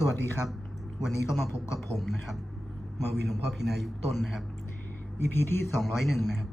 สวัสดีครับ วันนี้ก็มาพบกับผมนะครับ มาวินหลวงพ่อพินายุคต้นนะครับ EP ที่สองร้อยหนึ่งนะครับ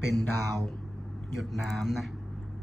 เป็นดาวหยดน้ำนะ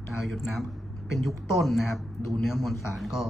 ดาวหยดน้ำเป็นยุคต้นนะครับ ดูเนื้อมวลสารก็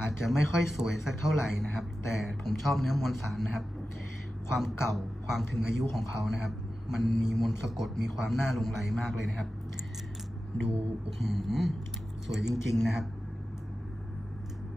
อาจจะไม่ค่อยสวยสักเท่าไหร่นะครับ แต่ผมชอบเนื้อมวลสารนะครับ ความเก่าความถึงอายุของเขานะครับ มันมีมนสะกดมีความน่าหลงไหลมากเลยนะครับ ดูอสวยจริง ๆ นะครับ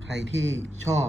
ใครที่ชอบ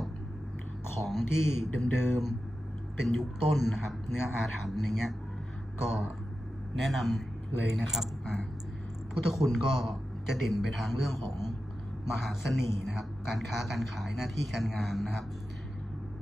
ของที่เดิมๆ เป็นยุคต้นนะครับ เนื้ออาถรรพ์อย่างเงี้ย ก็แนะนำเลยนะครับอ่าพุทธคุณก็จะเด่นไปทางเรื่องของมหาเสน่ห์นะครับ การค้าการขายหน้าที่การงานนะครับ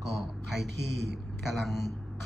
ก็ใครที่กำลัง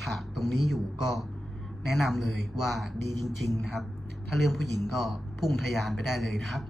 ขาดตรงนี้อยู่ก็แนะนำเลยว่าดีจริง ๆ นะครับ ถ้าเรื่องผู้หญิงก็พุ่งทะยานไปได้เลยนะครับ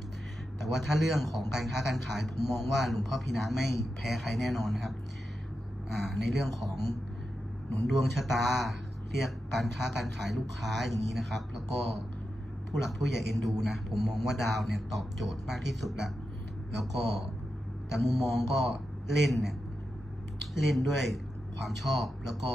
แต่ว่าถ้าเรื่องของการค้าการขายผมมองว่าหลวงพ่อพีนะไม่แพ้ใครแน่นอนนะครับในเรื่องของหนุนดวงชะตา เรียกการค้าการขายลูกค้าอย่างนี้นะครับ แล้วก็ผู้หลักผู้ใหญ่เอ็นดูนะ ผมมองว่าดาวเนี่ยตอบโจทย์มากที่สุดล้วแล้วก็แต่มุมมองก็เล่นเนี่ยเล่นด้วยความชอบแล้วก็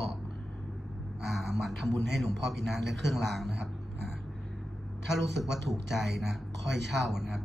หมั่นทำบุญให้หลวงพ่อพินะและเครื่องรางนะครับ ถ้ารู้สึกว่าถูกใจนะ ค่อยเช่านะครับ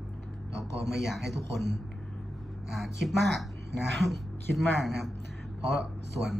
แล้วก็ไม่อยากให้ทุกคนคิดมากนะครับคิดมากนะครับ เพราะส่วน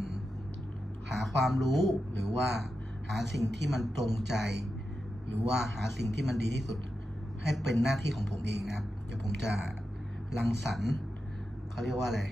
หาความรู้หรือว่าหาสิ่งที่มันตรงใจ หรือว่าหาสิ่งที่มันดีที่สุด ให้เป็นหน้าที่ของผมเองนะครับ เดี๋ยวผมจะรังสรรค์เขาเรียกว่าอะไร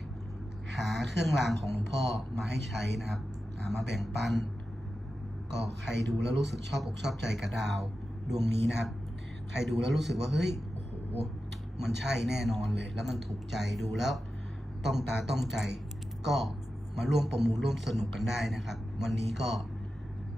หาเครื่องรางของหลวงพ่อมาให้ใช้นะครับมาแบ่งปัน ก็ใครดูแล้วรู้สึกชอบอกชอบใจกับดาวดวงนี้นะครับ ใครดูแล้วรู้สึกว่าเฮ้ยโอ้โห มันใช่แน่นอนเลย แล้วมันถูกใจดูแล้วต้องตาต้องใจ ก็มาร่วมประมูลร่วมสนุกกันได้นะครับ วันนี้ก็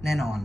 แน่นอน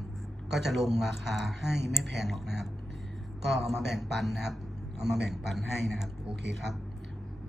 ก็จะลงราคาให้ไม่แพงหรอกนะครับ ก็เอามาแบ่งปันนะครับ เอามาแบ่งปันให้นะครับ โอเคครับ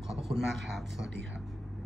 ขอบพระคุณมากครับ สวัสดีครับ